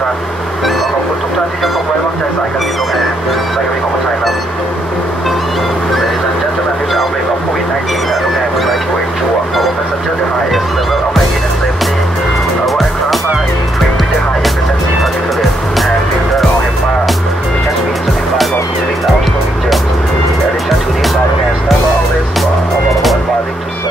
traffic.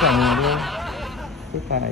cả mình luôn chúc phải